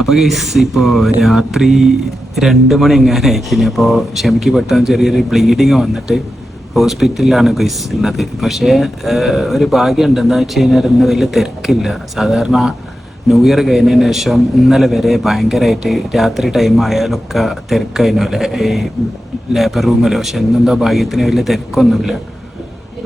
അപ്പൊ ഗൈസ് ഇപ്പോ രാത്രി രണ്ട് മണി എങ്ങനെ അയക്കില്ല അപ്പോൾ ക്ഷമിക്ക് പെട്ടെന്ന് ചെറിയൊരു ബ്ലീഡിങ് വന്നിട്ട് ഹോസ്പിറ്റലിലാണ് ഗൈസ് ഉള്ളത്. പക്ഷേ ഒരു ഭാഗ്യമുണ്ട് എന്താ വെച്ച് കഴിഞ്ഞാൽ ഇന്ന് വലിയ തിരക്കില്ല. സാധാരണ ന്യൂ ഇയർ കഴിഞ്ഞതിന് ശേഷം ഇന്നലെ വരെ ഭയങ്കരമായിട്ട് രാത്രി ടൈം ആയാലൊക്കെ തിരക്കായിരുന്നു അല്ലേ? ഈ ലേബർ റൂമിൽ പക്ഷെ ഇന്നെന്തോ ഭാഗ്യത്തിന് വലിയ തിരക്കൊന്നുമില്ല.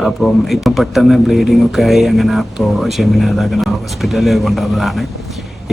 അപ്പം ഇപ്പം പെട്ടെന്ന് ബ്ലീഡിംഗ് ഒക്കെ ആയി അങ്ങനെ അപ്പോൾ ഷെമിനെ അതാക്കണ ഹോസ്പിറ്റലിൽ കൊണ്ടുപോകുന്നതാണ്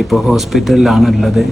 ഇപ്പോൾ ഹോസ്പിറ്റലിലാണ് ഉള്ളത്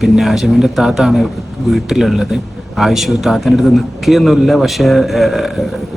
പിന്നെ ആശുവിന്റെ താത്താണ് വീട്ടിലുള്ളത്. ആയുഷു താത്തന്റെ അടുത്ത് നിൽക്കുകയൊന്നുമില്ല പക്ഷേ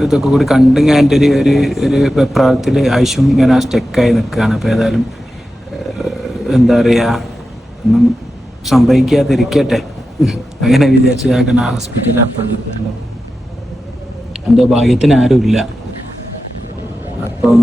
ഇതൊക്കെ കൂടി കണ്ടും എന്റെ ഒരു ഒരു ഒരു പ്രായത്തിൽ ആയുഷും ഇങ്ങനെ സ്റ്റെക്കായി നിൽക്കുകയാണ്. അപ്പോൾ ഏതായാലും എന്താ പറയുക ഒന്നും സംഭവിക്കാതിരിക്കട്ടെ. അങ്ങനെ വിചാരിച്ചു ആ ഹോസ്പിറ്റലിൽ അപ്പോൾ എന്തോ ഭാഗ്യത്തിന് ഇല്ല അപ്പം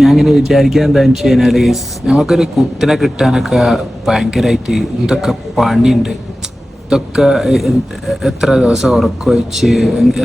ഞാൻ ഇങ്ങനെ വിചാരിക്കാൻ എന്താണെന്ന് വെച്ച് കഴിഞ്ഞാൽ നമുക്കൊരു കുത്തിനെ കിട്ടാനൊക്കെ ഭയങ്കരമായിട്ട് എന്തൊക്കെ പണിയുണ്ട്. ഇതൊക്കെ എത്ര ദിവസം ഉറക്കൊഴിച്ച്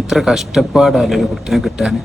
എത്ര കഷ്ടപ്പാടാലോ ഒരു കുട്ടിനെ കിട്ടാൻ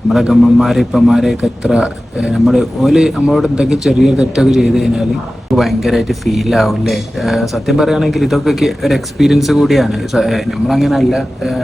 നമ്മളെ ഗമ്മന്മാരെ ഇപ്പന്മാരെയൊക്കെ എത്ര നമ്മൾ ഓൽ നമ്മളോട് എന്തെങ്കിലും ചെറിയ തെറ്റൊക്കെ ചെയ്ത് കഴിഞ്ഞാൽ ഭയങ്കരമായിട്ട് ഫീൽ ആവും അല്ലേ സത്യം പറയുകയാണെങ്കിൽ ഇതൊക്കെ ഒരു എക്സ്പീരിയൻസ് കൂടിയാണ്. നമ്മളങ്ങനല്ല.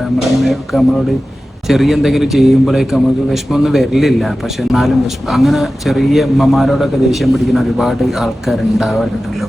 നമ്മളങ്ങനെയൊക്കെ നമ്മളോട് ചെറിയ എന്തെങ്കിലും ചെയ്യുമ്പോഴേക്ക് നമുക്ക് വിഷമമൊന്നും വരില്ല. പക്ഷെ എന്നാലും വിഷമം. അങ്ങനെ ചെറിയ അമ്മമാരോടൊക്കെ ദേഷ്യം പിടിക്കുന്ന ഒരുപാട് ആൾക്കാരുണ്ടാവാറുണ്ടല്ലോ.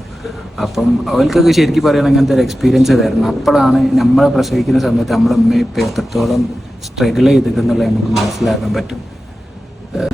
അപ്പം അവർക്കൊക്കെ ശരിക്കും പറയണം അങ്ങനത്തെ ഒരു എക്സ്പീരിയൻസ് തരണം. അപ്പോഴാണ് നമ്മളെ പ്രസവിക്കുന്ന സമയത്ത് നമ്മളെ അമ്മ ഇപ്പം എത്രത്തോളം സ്ട്രഗിൾ ചെയ്തിട്ടുന്നുള്ളത് നമുക്ക് മനസ്സിലാക്കാൻ പറ്റും.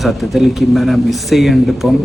സത്യത്തിൽ എനിക്ക് മിസ് ചെയ്യുന്നുണ്ട് ഇപ്പം.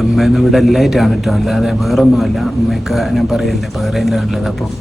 അമ്മേന്ന് ഇവിടെ എല്ലായിട്ടാണ് കേട്ടോ. അല്ലാതെ വേറൊന്നുമല്ല. അമ്മയൊക്കെ ഞാൻ പറയല്ലേ ബഹ്റൈനിലാണുള്ളത് അപ്പം?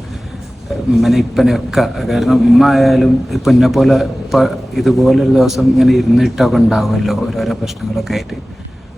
ഉമ്മനെ ഇപ്പനെയൊക്കെ. കാരണം ഉമ്മ ആയാലും ഇപ്പൊ എന്നെ പോലെ ഇപ്പൊ ഇതുപോലൊരു ദിവസം ഇങ്ങനെ ഇരുന്നിട്ടൊക്കെ ഉണ്ടാവുമല്ലോ ഓരോരോ പ്രശ്നങ്ങളൊക്കെ ആയിട്ട്.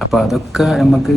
അപ്പൊ അതൊക്കെ നമുക്ക്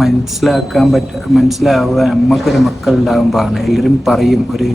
മനസ്സിലാക്കാൻ പറ്റ മനസ്സിലാവുക നമുക്കൊരു മക്കൾ ഉണ്ടാകുമ്പോഴാണ് എല്ലാവരും പറയും ഒരു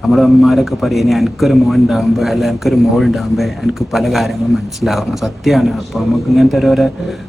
നമ്മുടെ അമ്മമാരൊക്കെ പറയും എനിക്കൊരു മോൻ ഉണ്ടാകുമ്പോൾ അല്ല എനിക്കൊരു മോൾ ഉണ്ടാകുമ്പോൾ എനിക്ക് പല കാര്യങ്ങളും മനസ്സിലാവണം സത്യമാണ് അപ്പോൾ നമുക്ക് ഇങ്ങനത്തെ ഓരോരോ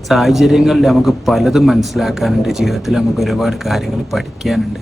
സാഹചര്യങ്ങളിൽ നമുക്ക് പലതും മനസ്സിലാക്കാനുണ്ട്. ജീവിതത്തിൽ നമുക്ക് ഒരുപാട് കാര്യങ്ങൾ പഠിക്കാനുണ്ട്.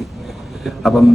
അപ്പം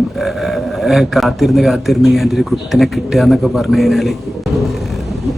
കാത്തിരുന്ന് കാത്തിരുന്ന് ഞാൻ ഒരു കുട്ടിനെ കിട്ടുക എന്നൊക്കെ പറഞ്ഞു കഴിഞ്ഞാൽ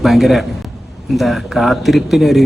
ഭയങ്കര എന്താ കാത്തിരിപ്പിനൊരു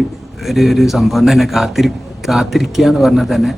ഒരു ഒരു സംഭവം തന്നെ. കാത്തിരി കാത്തിരിക്കുക എന്ന് പറഞ്ഞാൽ തന്നെ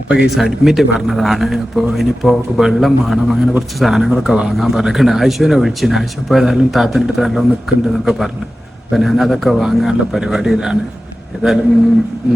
അപ്പോൾ ഈ സഡ്മിറ്റ് പറഞ്ഞതാണ്. അപ്പോൾ ഇനിയിപ്പോ വെള്ളം വേണം അങ്ങനെ കുറച്ച് സാധനങ്ങളൊക്കെ വാങ്ങാൻ പറഞ്ഞിട്ടുണ്ട്. ആശുവിനെ വിളിച്ചു ആശു ഇപ്പോൾ ഏതായാലും താത്തന്റെ അടുത്ത് വെള്ളം നിൽക്കുന്നുണ്ട് എന്നൊക്കെ പറഞ്ഞു. അപ്പൊ ഞാൻ അതൊക്കെ വാങ്ങാനുള്ള പരിപാടിയിലാണ്. ഏതായാലും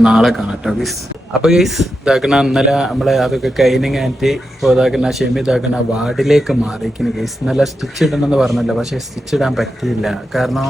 നാളെ കാണാം ഗീസ് അപ്പൊ ഗൈസ് ഇതാക്കണ ഇന്നലെ നമ്മളെ അതൊക്കെ കഴിഞ്ഞിട്ട് ഇപ്പോൾ ഇതാക്കണ ഷെമി ഇതാക്കണ വാർഡിലേക്ക് മാറിയിരിക്കുന്നു ഗൈസ് ഇന്നലെ സ്റ്റിച്ച് ഇടണമെന്ന് പറഞ്ഞല്ലോ പക്ഷെ സ്റ്റിച്ച് ഇടാൻ പറ്റിയില്ല. കാരണം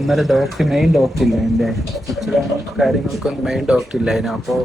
ഇന്നലെ ഡോക്ടർ മെയിൻ ഡോക്ടർ ഇല്ല എന്റെ? സ്റ്റിച്ച് ഇടാനും കാര്യങ്ങൾക്കൊന്നും മെയിൻ ഡോക്ടർ ഇല്ലായിരുന്നു. അപ്പോൾ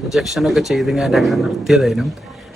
ഇഞ്ചക്ഷനൊക്കെ ചെയ്ത് ഞാൻ അങ്ങനെ നിർത്തിയതായിരുന്നു.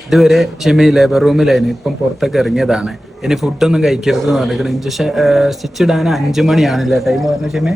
ഇതുവരെ ഷെമി ലേബർ റൂമിലായിരുന്നു ഇപ്പം പുറത്തൊക്കെ ഇറങ്ങിയതാണ്. ഇനി ഫുഡൊന്നും കഴിക്കരുത് എന്ന് പറഞ്ഞിരിക്കണം ഇഞ്ചക്ഷൻ സ്റ്റിച്ച് ഇടാൻ അഞ്ച് മണിയാണല്ലേ ടൈം പറഞ്ഞ ഷെമി?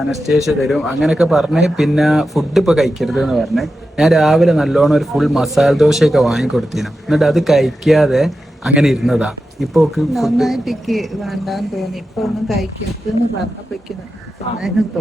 അനസ്റ്റേഷ്യ തരും. അങ്ങനെയൊക്കെ പറഞ്ഞ് പിന്നെ ഫുഡ് ഇപ്പൊ കഴിക്കരുത് എന്ന് പറഞ്ഞ്. ഞാൻ രാവിലെ നല്ലോണം ഒരു ഫുൾ മസാല ദോശയൊക്കെ വാങ്ങിക്കൊടുത്തിരുന്നു. എന്നിട്ട് അത് കഴിക്കാതെ അങ്ങനെ ഇരുന്നതാ. ഇപ്പൊ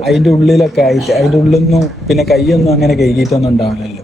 അതിന്റെ ഉള്ളിലൊക്കെ ആയിട്ട് അതിന്റെ ഉള്ളിലൊന്നും പിന്നെ കൈയൊന്നും അങ്ങനെ കഴുകിയിട്ടൊന്നും ഉണ്ടാവില്ലല്ലോ.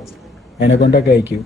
അതിനെ കൊണ്ടൊക്കെ കഴിക്കും.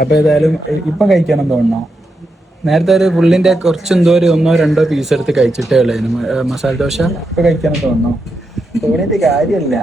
അപ്പൊ ഏതായാലും ഇപ്പൊ കഴിക്കണം തോന്നണോ നേരത്തെ ഒരു പുള്ളിന്റെ കുറച്ചെന്തോ ഒരു ഒന്നോ രണ്ടോ പീസ് എടുത്ത് കഴിച്ചിട്ടേ ഉള്ളായിരുന്നു മസാല ദോശ ഇപ്പൊ കഴിക്കാൻ തോന്നുന്നു. തോന്നിയിട്ട് കാര്യമല്ല.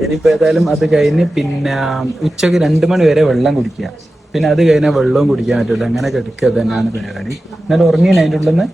ഇനിയിപ്പോ ഏതായാലും അത് കഴിഞ്ഞ് പിന്നെ ഉച്ചയ്ക്ക് രണ്ടു മണി വരെ വെള്ളം കുടിക്കുക. പിന്നെ അത് കഴിഞ്ഞാൽ വെള്ളവും കുടിക്കാൻ പറ്റില്ല അങ്ങനെ കിടക്കുക തന്നെയാണ് പരിപാടി. എന്നാലും ഉറങ്ങിയില്ല അതിന്റെ ഉള്ളിൽ നിന്ന്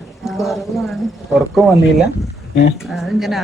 ഉറക്കം വന്നില്ല. അതിങ്ങനെ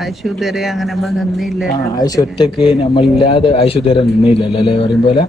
അങ്ങനെ നമ്മൾ നിന്നില്ല? ആ ആയുഷ് ഒറ്റയ്ക്ക് നമ്മളില്ലാതെ ആയുഷുദ്ധരെ നിന്നില്ലല്ലോ അല്ലെ? പറയും പോലെ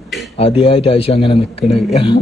ആദ്യമായിട്ട് ആയുഷ് അങ്ങനെ നിക്കണ.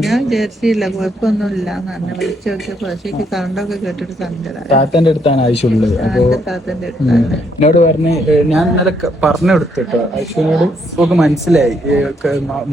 ഞാൻ വിചാരിച്ചില്ല കുഴപ്പമൊന്നുമില്ല എന്ന് പറഞ്ഞ വിളിച്ചു നോക്കിയപ്പോ പക്ഷേ എനിക്ക് സൗണ്ടൊക്കെ കേട്ടിട്ട് സങ്കടമായി. താത്തന്റെ അടുത്താണ് ആയുഷ് ഉള്ളത്. അപ്പോ താത്തന്റെ അടുത്താണ്. എന്നോട് പറഞ്ഞ് ഞാൻ ഇന്നലെ പറഞ്ഞു കൊടുത്തു കേട്ടോ. ആയുഷിനോട് ഒക്കെ മനസ്സിലായി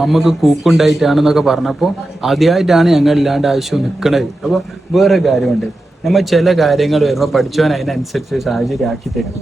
നമുക്ക് കൂക്കുണ്ടായിട്ടാണെന്നൊക്കെ പറഞ്ഞപ്പോ ആദ്യമായിട്ടാണ് ഞങ്ങൾ ഇല്ലാണ്ട് ആയുഷ് നിക്കണത്. അപ്പൊ വേറെ കാര്യമുണ്ട്. നമ്മൾ ചില കാര്യങ്ങൾ വരുമ്പോൾ പഠിച്ചവൻ അതിനനുസരിച്ച് സാഹചര്യം ആക്കി തരും.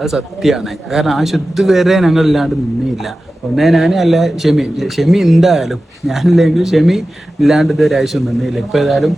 അത് സത്യമാണ്. കാരണം ആ ശുദ്ധ വരെ ഞങ്ങൾ ഇല്ലാണ്ട് നിന്നില്ല. ഒന്നേ ഞാനേ അല്ല ഷെമി. ഷെമി എന്തായാലും ഞാനില്ലെങ്കിൽ ഷെമി ഇല്ലാണ്ട് ഇതൊരു ആവശ്യം നിന്നില്ല. ഇപ്പൊ ഏതായാലും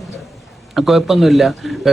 കുഴപ്പമൊന്നുമില്ല.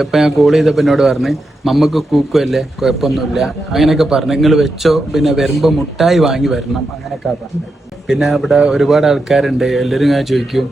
ഇപ്പൊ ഞാൻ കോൾ ചെയ്തപ്പോ എന്നോട് പറഞ്ഞ് മമ്മക്ക് കൂക്കുമല്ലേ കുഴപ്പമൊന്നുമില്ല. അങ്ങനെയൊക്കെ പറഞ്ഞു നിങ്ങൾ വെച്ചോ പിന്നെ വരുമ്പോ മുട്ടായി വാങ്ങി വരണം. അങ്ങനെയൊക്കെ പറഞ്ഞു. പിന്നെ ഇവിടെ ഒരുപാട് ആൾക്കാരുണ്ട്. എല്ലാവരും ഞാൻ ചോദിക്കും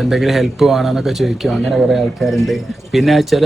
എന്തെങ്കിലും ഹെൽപ്പ് വേണോ എന്നൊക്കെ ചോദിക്കും. അങ്ങനെ കുറേ ആൾക്കാരുണ്ട്. പിന്നെ ചില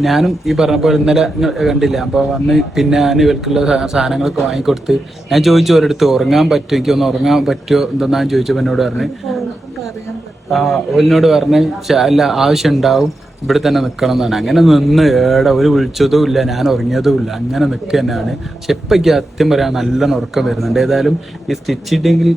ഞാനും ഈ പറഞ്ഞപ്പോൾ ഇന്നലെ കണ്ടില്ല. അപ്പോൾ വന്ന് പിന്നെ ഞാൻ ഇവർക്കുള്ള സാധനങ്ങളൊക്കെ വാങ്ങിക്കൊടുത്ത് ഞാൻ ചോദിച്ചു ഒരിടത്ത് ഉറങ്ങാൻ പറ്റുമോ? എനിക്കൊന്ന് ഉറങ്ങാൻ പറ്റുമോ? എന്തെന്നാ ചോദിച്ചപ്പോൾ എന്നോട് പറഞ്ഞു പറ്റും ആ ഓലിനോട് പറഞ്ഞ് "ചെ- അല്ല ആവശ്യം ഉണ്ടാവും. ഇവിടെ തന്നെ നിൽക്കണം എന്നാണ്. അങ്ങനെ നിന്ന് ഏടെ ഒരു വിളിച്ചതും ഇല്ല. ഞാൻ ഉറങ്ങിയതും ഇല്ല. അങ്ങനെ നിൽക്കുക തന്നെയാണ് പക്ഷെ ഇപ്പം എനിക്ക് സത്യം പറയാൻ നല്ലോണം ഉറക്കം വരുന്നുണ്ട്. ഏതായാലും ഈ സ്റ്റിച്ചിട്ടെങ്കിൽ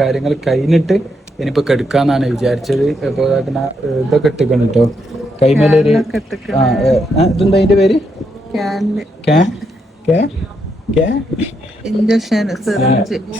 കാര്യങ്ങൾ കഴിഞ്ഞിട്ട് ഇനിയിപ്പോൾ കെടുക്കാന്നാണ് വിചാരിച്ചത്. ഇപ്പോൾ പിന്നെ ഇതൊക്കെ ഇട്ടിക്കണം കേട്ടോ കൈമേലൊരു ആ ഇതെന്താ അതിന്റെ പേര്?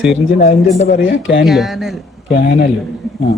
സിറിഞ്ചിന് അതിന്റെ എന്താ പറയാ? ക്യാനൽ. ക്യാനൽ ആ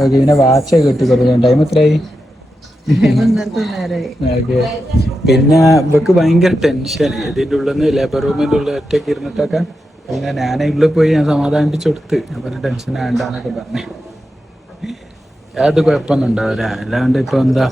ഓക്കെ പിന്നെ വാച്ച് കെട്ടി കൊടുക്കണം ടൈം എത്രയായി പിന്നെ ഇവക്ക് ഭയങ്കര ടെൻഷൻ ഇതിന്റെ ഉള്ളിൽ നിന്ന് ലേബർ റൂമിന്റെ ഉള്ളിൽ ഒറ്റയ്ക്ക് ഇരുന്നിട്ടൊക്കെ പിന്നെ ഞാൻ ഉള്ളിൽ പോയി ഞാൻ സമാധാനിപ്പിച്ചു കൊടുത്ത് ഞാൻ പറഞ്ഞ ടെൻഷൻ വേണ്ടെന്നൊക്കെ പറഞ്ഞു. അത് കുഴപ്പമൊന്നും ഉണ്ടാവില്ല. അല്ലാണ്ട് ഇപ്പൊ എന്താ?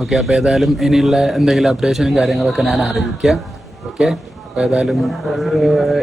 ഓക്കെ അപ്പൊ ഏതായാലും ഇനിയുള്ള എന്തെങ്കിലും അപ്ഡേഷനും കാര്യങ്ങളൊക്കെ ഞാൻ അറിയിക്കാം. ഓക്കെ? ഏതായാലും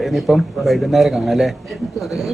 ഇനിയിപ്പം വൈകുന്നേരം കാണാം അല്ലേ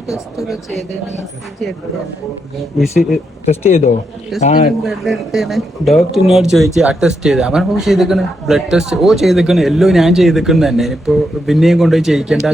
ടെസ്റ്റ് ചെയ്ത്? ഈസി ടെസ്റ്റ് ചെയ്തോ ആ ബ്ലഡ് എടുത്തേണ് ഡോക്ടറിനോട് ചോദിച്ച് ആ ടെസ്റ്റ് ചെയ്ത്? അവൻ ഓ ചെയ്തിക്കണ്. ബ്ലഡ് ടെസ്റ്റ് ഓ ചെയ്തിക്കണ്. എല്ലോ ഞാൻ ചെയ്തിക്കണ് തന്നെ. ഇപ്പൊ പിന്നെയും കൊണ്ടുപോയി ചെയ്യിക്കണ്ട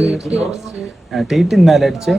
ടീറ്റ് ഇന്നാലെ അടിച്ച്.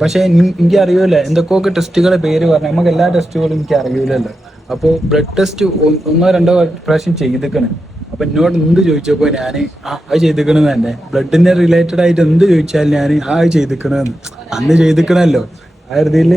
പക്ഷെ എനിക്ക് അറിയൂല എന്തൊക്കെയൊക്കെ ടെസ്റ്റുകളെ പേര് പറഞ്ഞു. നമുക്ക് എല്ലാ ടെസ്റ്റുകളും എനിക്ക് അറിയൂലല്ലോ. അപ്പോൾ ബ്ലഡ് ടെസ്റ്റ് ഒന്നോ രണ്ടോ പ്രാവശ്യം ചെയ്തിക്കണ്. അപ്പൊ എന്നോട് എന്ത് ചോദിച്ചപ്പോ ഞാൻ ആ അത് ചെയ്തിക്കണെന്ന് തന്നെ. ബ്ലഡിന്റെ റിലേറ്റഡ് ആയിട്ട് എന്ത് ചോദിച്ചാലും ഞാൻ ആ അത് ചെയ്തിക്കണെന്ന്. അന്ന് ചെയ്തിക്കണല്ലോ. ആ രീതിയിൽ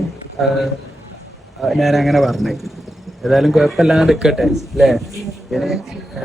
ഞാൻ അങ്ങനെ പറഞ്ഞു. ഏതായാലും കുഴപ്പമില്ലാണ്ട് നിൽക്കട്ടെ അല്ലേ?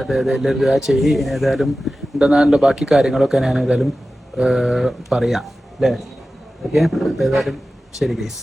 അതെ അതെ എല്ലാവരും ആ ഇനി ഏതായാലും ഉണ്ടെന്നാണല്ലോ ബാക്കി കാര്യങ്ങളൊക്കെ ഞാൻ ഏതായാലും പറയാം അല്ലേ? ഓക്കെ? ഏതായാലും ശരി ഗൈസ്